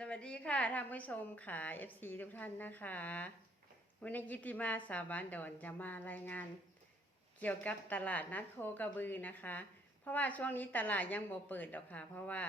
สวัสดีค่ะท่านผู้ชมค่ะ FC ทุกท่านนะคะวันนี้กิติมาสาบานดอนจะมารายงาน เกี่ยวกับตลาดนัดโคกระบือนะคะ เพราะว่าช่วงนี้ตลาดยังบ่เปิดหรอกค่ะ เพราะว่า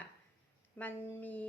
มันมี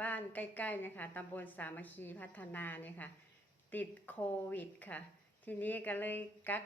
บ้านใกล้ๆนะคะตำบลสามัคคีพัฒนาเนี่ยค่ะ ติดโควิดค่ะ ทีนี้ก็เลยกัก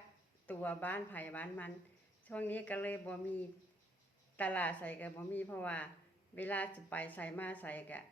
ตัวบ้านไผ่บ้านมัน ช่วงนี้ก็เลยบ่มีตลาดใส่กับบ่มีเพราะว่า เวลาจะไปใส่มาใส่กะ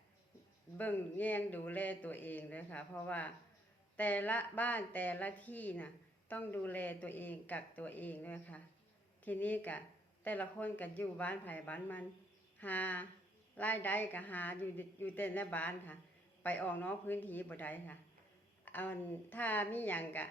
เบิ่งแย่งดูแลตัวเองเลยค่ะ เพราะว่าแต่ละบ้านแต่ละที่นะต้องดูแลตัวเองกักตัวเองด้วยค่ะ ทีนี้กะแต่ละคนก็อยู่บ้านไผ่บ้านมัน หารายได้ก็หาอยู่อยู่แต่ในบ้านค่ะ ไปออกนอกพื้นที่บ่ได้ค่ะเอาถ้ามีหยังกะ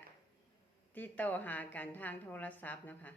ติดต่อหากันทางโทรศัพท์นะคะ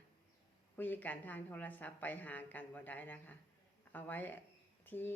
คุยกันทางโทรศัพท์ไปหากันบ่ได้นะคะ เอาไว้ที่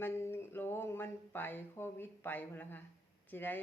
มันโล่งมันไปโควิดไปพอแล้วค่ะจะได้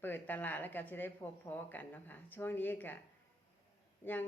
เปิดตลาดแล้วก็จะได้พบพอกันเนาะคะช่วงนี้ก็ยัง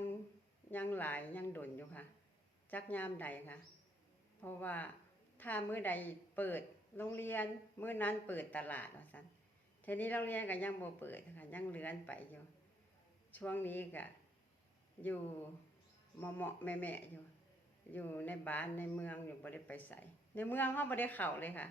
ยังหลายยังดนอยู่ค่ะ จักยามใดค่ะ เพราะว่าถ้าเมื้อใดเปิดโรงเรียนเมื้อนั้นเปิดตลาดว่าซั่นทีนี้โรงเรียนก็ยังบ่เปิดค่ะ ยังเลือนไปอยู่ ช่วงนี้ก็อยู่เหมาะๆแม่อยู่ อยู่ในบ้านในเมืองอยู่บ่ได้ไปใส่ ในเมืองเขาบ่ได้เข้าเลยค่ะ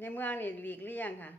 ในเมืองนี่หลีกเลี่ยงค่ะ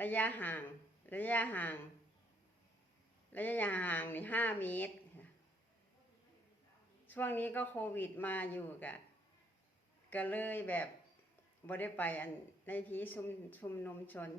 ระยะห่าง ระยะห่าง ระยะห่างนี่ห้าเมตรช่วงนี้ก็โควิดมาอยู่กะก็เลยแบบบ่ได้ไปอันในที่ชุมชุมนุมชน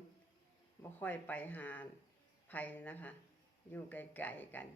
บ่ค่อยไปหาภัยนะคะ อยู่ไกลๆกัน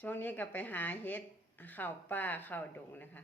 ช่วงนี้ก็ไปหาเฮ็ดเข้าวป่าเข้าวดงนะคะ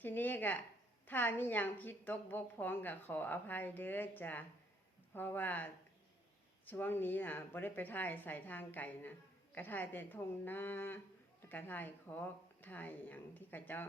ทีนี้ก็ ถ้ามีหยังผิดตกบกพร่องก็ขออภัยเด้อจ้ะเพราะว่าช่วงนี้นะบ่ได้ไปถ่ายใส่ทางไก่นะก็ถ่ายแต่ทงหน้าแล้วก็ถ่ายคอกถ่ายหยังที่ข้าเจ้า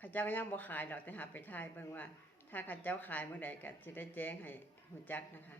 ข้าเจ้าก็ยังบ่ขายดอกแต่หาไปถ่ายเบิ่งว่า ถ้าข้าเจ้าขายเมื่อใดก็สิได้แจ้งให้ฮู้จักนะคะ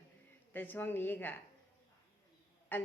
แต่ช่วงนี้ก็อัน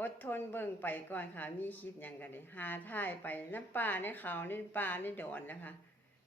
อดทนเบิ่งไปก่อนค่ะ มีคลิปหยังก็ได้หาถ่ายไปน้ำป่าในเขาในป่าในดอนนะคะ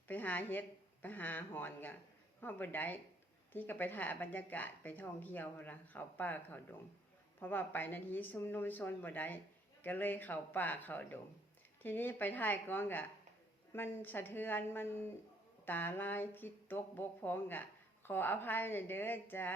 ไปหาเฮ็ด ไปหาหอนกะห้องบไดที่ก็ไปถ่ายบรรยากาศไปท่องเที่ยวพุ่นละเขาป่าเขาดง เพราะว่าไปนาทีซุ่มนุ่มโซนบ่ไดก็เลยเขาป่าเขาดง ทีนี้ไปถ่ายก้องกะ มันสะเทือนมันตาลายพิษตกบกพองกะ ขออภัยหน่อยเด้อจ้า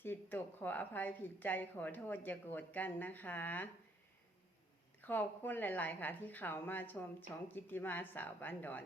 สิตกขออภัยผิดใจขอโทษอย่าโกรธกันนะคะ ขอบคุณหลาย ๆ ค่ะที่เขามาชมช่องกิติมาสาวบ้านดอน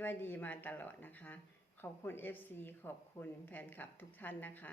ด้วยดีมาตลอดนะคะ ขอบคุณ FC ขอบคุณแฟนคลับทุกท่านนะคะ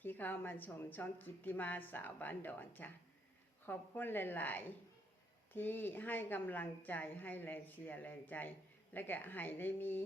ที่เข้ามาชมช่องกิตติมาสาวบ้านดอนจ้ะขอบคุณหลาย ๆ ที่ให้กำลังใจให้แรงเชียร์แรงใจ และก็ให้ได้มี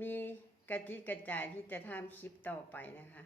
มีกระจิกระจายที่จะทำคลิปต่อไปนะคะ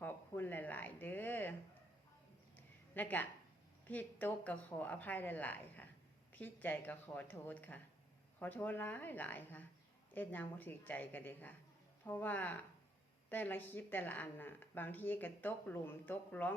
ขอบคุณหลาย ๆ เด้อและก็พี่ตุ๊กก็ขออภัยหลาย ๆ ค่ะ พี่ใจก็ขอโทษค่ะ ขอโทษหลายหลายๆค่ะ เอ็ดยังบ่ถือใจกันเลยค่ะ เพราะว่าแต่ละคลิปแต่ละอันน่ะ บางทีก็ตกหลุมตกร้อง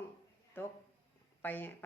ตกไปไป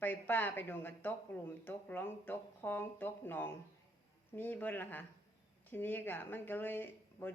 ไปป้าไปดงก็ตกหลุมตกร้องตกคลองตกหนอง มีเบิดละค่ะ ทีนี้ก็มันก็เลยบ่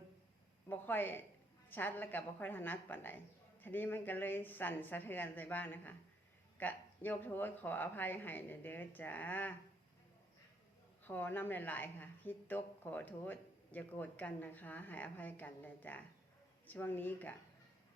บ่ค่อยชัดแล้วก็บ่ค่อยถนัดปานใดทีนี้มันก็เลยสั่นสะเทือนไปบ้างนะคะก็ยกโทษขออภัยให้เด้อจ้า อน้ำหลายๆค่ะพี่ตกขอโทษอย่าโกรธกันนะคะให้อภัยกันเลยจ้าช่วงนี้กะ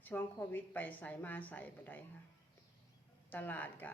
ช่วงโควิดไปใส่มาใส่บ่ได้ค่ะ ตลาดกะ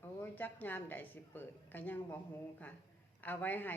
โอ้ยจักยามใดสิเปิดก็ยังบ่ฮู้ค่ะ เอาไว้ให้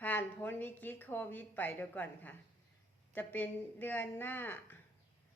ผ่านพ้นวิกฤตโควิดไปเดี๋ยวก่อนค่ะ จะเป็นเดือนหน้า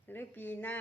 หรือปีหน้า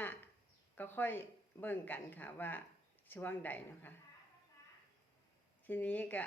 ก็ค่อยเบิ่งกันค่ะว่าช่วงใดเนาะคะทีนี้ก็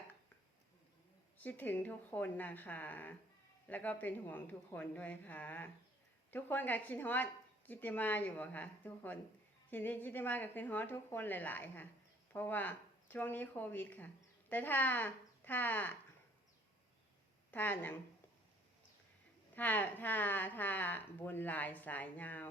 คิดถึงทุกคนนะคะ แล้วก็เป็นห่วงทุกคนด้วยค่ะ ทุกคนก็คิดฮอดกิติมาอยู่บ่คะทุกคนทีนี้กิติมาก็คิดฮอดทุกคนหลาย ๆ ค่ะ เพราะว่าช่วงนี้โควิดค่ะ แต่ถ้าถ้า ถ้าหยังถ้าถ้าถ้าบุญลายสายยาว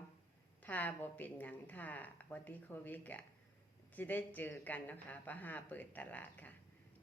ถ้าบ่เป็นหยังถ้าบ่ติโควิดอะสิได้เจอกันนะคะประหาเปิดตลาดค่ะ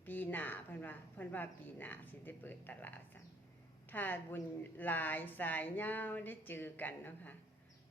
ปีหน้าเพิ่นว่าเพิ่นว่าปีหน้าสิได้เปิดตลาดซั่นถถ้าบุญหลายสายยาวได้เจอกันเนาะค่ะ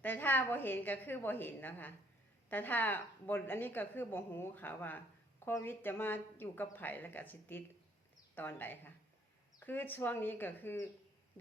แต่ถ้าบ่เห็นก็คือบ่เห็นเนาะค่ะแต่ถ้าบทอันนี้ก็คือบ่ฮู้ค่ะว่าโควิดจะมาอยู่กับไผแล้วก็สิติดตอนใดค่ะ คือช่วงนี้ก็คือ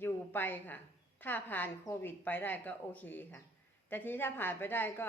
อยู่ไปค่ะ ถ้าผ่านโควิดไปได้ก็โอเคค่ะ แต่ทีถ้าผ่านไปได้ก็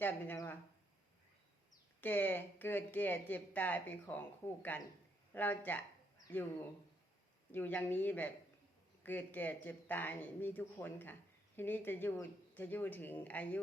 จะเป็นยังไงวะ แก่เกิดแก่เจ็บตายเป็นของคู่กัน เราจะอยู่อยู่อย่างนี้แบบเกิดแก่เจ็บตายนี่มีทุกคนค่ะ ทีนี้จะอยู่จะอยู่ถึงอายุ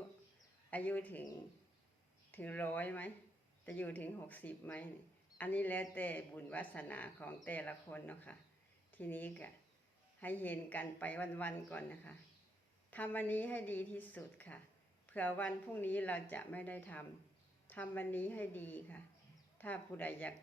อายุถึงถึงร้อยไหมจะอยู่ถึงหกสิบไหมอันนี้แล้วแต่บุญวาสนาของแต่ละคนเนาะค่ะ ทีนี้ก็ให้เห็นกันไปวันๆก่อนนะคะทำวันนี้ให้ดีที่สุดค่ะเผื่อวันพรุ่งนี้เราจะไม่ได้ทำ ทำวันนี้ให้ดีค่ะ ถ้าผู้ใดอยาก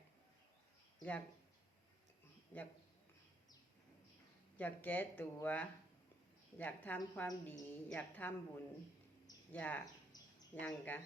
อยากอยากอยากแก้ตัว อยากทำความดี อยากทำบุญ อยากยังกะ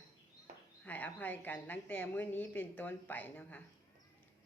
ให้อภัยกันตั้งแต่มื้อนี้เป็นต้นไปนะคะ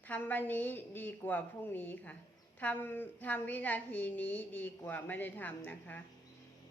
ทำวันนี้ดีกว่าพรุ่งนี้ค่ะทำทำวินาทีนี้ดีกว่าไม่ได้ทำนะคะ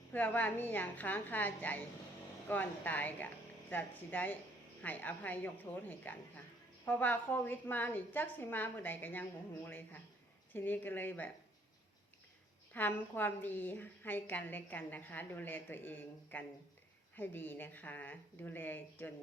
เพื่อว่ามีอย่างค้างคาใจก่อนตายกะจะสิได้ ให้อภัยยกโทษให้กันค่ะ เพราะว่าโควิดมานี่จักสิมาเมื่อใดก็ยังบ่ฮู้เลยค่ะ ทีนี้ก็เลยแบบทำความดีให้กันและกันนะคะ ดูแลตัวเองกันให้ดีนะคะ ดูแลจน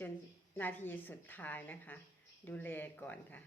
จนนาทีสุดท้ายนะคะ ดูแลก่อนค่ะ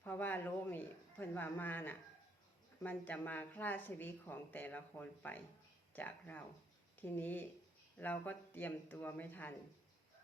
เพราะว่าโรคนี่เพิ่นว่ามาน่ะ มันจะมาคลาดชีวิตของแต่ละคนไปจากเรา ทีนี้เราก็เตรียมตัวไม่ทัน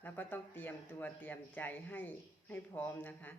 เราก็ต้องเตรียมตัวเตรียมใจให้ให้พร้อมนะคะ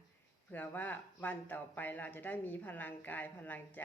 เผื่อว่าวันต่อไปเราจะได้มีพลังกายพลังใจ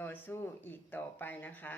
ต่อสู้อีกต่อไปนะคะ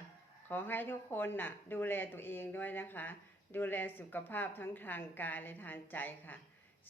ขอให้ทุกคนน่ะดูแลตัวเองด้วยนะคะ ดูแลสุขภาพทั้งทางกายและทางใจค่ะ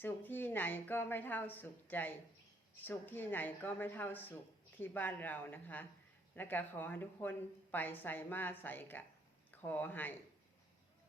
สุขที่ไหนก็ไม่เท่าสุขใจ สุขที่ไหนก็ไม่เท่าสุขที่บ้านเรานะคะ และก็ขอให้ทุกคนไปใส่มาใส่กะขอให้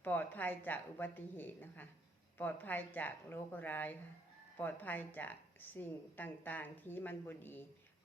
ปลอดภัยจากอุบัติเหตุนะคะ ปลอดภัยจากโรคร้ายค่ะปลอดภัยจากสิ่งต่างๆ ที่มันบดี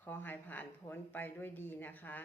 ขอให้ผ่านพ้นไปด้วยดีนะคะ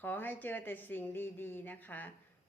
ขอให้เจอแต่สิ่งดีๆนะคะ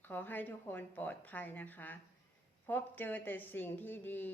ขอให้ทุกคนปลอดภัยนะคะ พบเจอแต่สิ่งที่ดี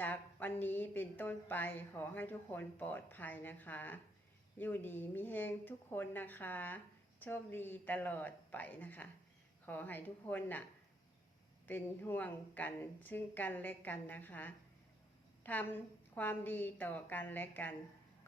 จากวันนี้เป็นต้นไปขอให้ทุกคนปลอดภัยนะคะ อยู่ดีมีแห้งทุกคนนะคะ โชคดีตลอดไปนะคะ ขอให้ทุกคนน่ะ เป็นห่วงกันซึ่งกันและกันนะคะทำความดีต่อกันและกัน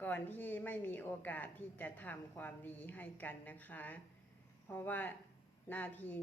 ก่อนที่ไม่มีโอกาสที่จะทำความดีให้กันนะคะ เพราะว่านาที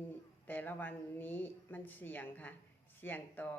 แต่ละวันนี้มันเสี่ยงค่ะ เสี่ยงต่อ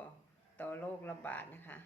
ต่อโรคระบาดนะคะ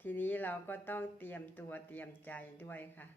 ทีนี้เราก็ต้องเตรียมตัวเตรียมใจด้วยค่ะ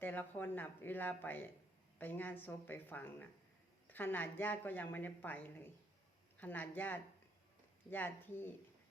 แต่ละคนนับเวลาไปไปงานศพไปฟังนะขนาดญาติก็ยังไม่ได้ไปเลย ขนาดญาติญาติที่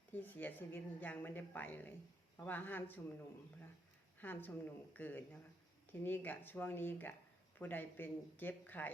ที่เสียชีวิตยังไม่ได้ไปเลย เพราะว่าห้ามชุมนุมนะห้ามชุมนุมเกินนะคะทีนี้กะช่วงนี้กะผู้ใดเป็นเจ็บไข้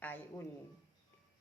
ไออุ่น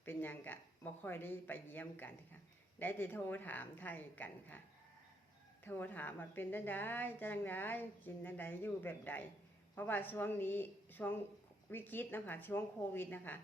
เป็นยังกะบ่ค่อยได้ไปเยี่ยมกันค่ะ ได้แต่โทรถามไทยกันค่ะ โทรถามว่าเป็นได้ได้จังได้กินได้ได้อยู่แบบใด เพราะว่าช่วงนี้ช่วงวิกฤตนะคะช่วงโควิดนะคะ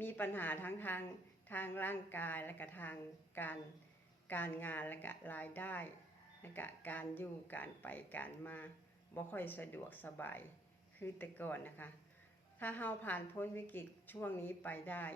มีปัญหาทั้งทาง ทางร่างกายและก็ทางการการงานและก็รายได้และก็การอยู่การไปการมาบ่ค่อยสะดวกสบายคือแต่ก่อนนะคะ ถ้าเฮาผ่านพ้นวิกฤตช่วงนี้ไปได้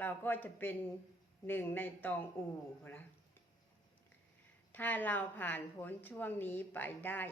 เราก็จะเป็นหนึ่งในตองอูนะถ้าเราผ่านพ้นช่วงนี้ไปได้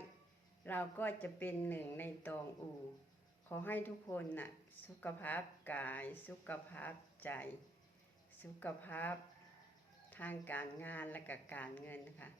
เราก็จะเป็นหนึ่งในตองอูขอให้ทุกคนนะ่ะสุขภาพกายสุขภาพใจ สุขภาพทางการงานและก็การเงินนะคะ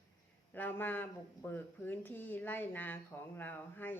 เรามาบุกเบิกพื้นที่ไร่นาของเราให้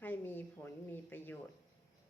ให้มีผลมีประโยชน์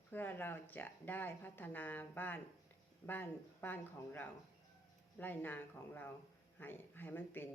เพื่อเราจะได้พัฒนาบ้านบ้านบ้านของเรา ไร่นาของเราให้ให้มันเป็น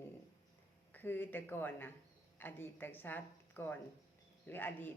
คือแต่ก่อนนะอดีตแต่ชาติก่อน หรืออดีต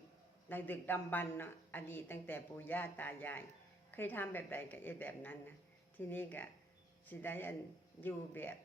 ในดึกดำบรรพ์เนาะอดีตตั้งแต่ปู่ย่าตายาย เคยทำแบบใดก็เอดแบบนั้นนะที่นี่ก็ สิได้อันอยู่แบบ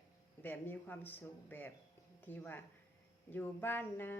แบบมีความสุขแบบที่ว่าอยู่บ้านนา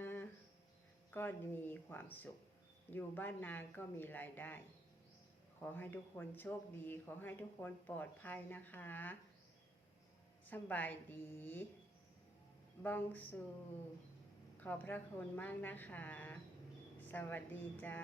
ก็มีความสุข อยู่บ้านนาก็มีรายได้ ขอให้ทุกคนโชคดี ขอให้ทุกคนปลอดภัยนะคะสบายดีบองสูขอบพระคุณมากนะคะ สวัสดีจ้า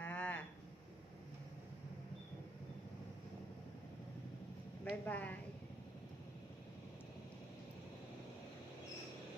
บ๊ายบาย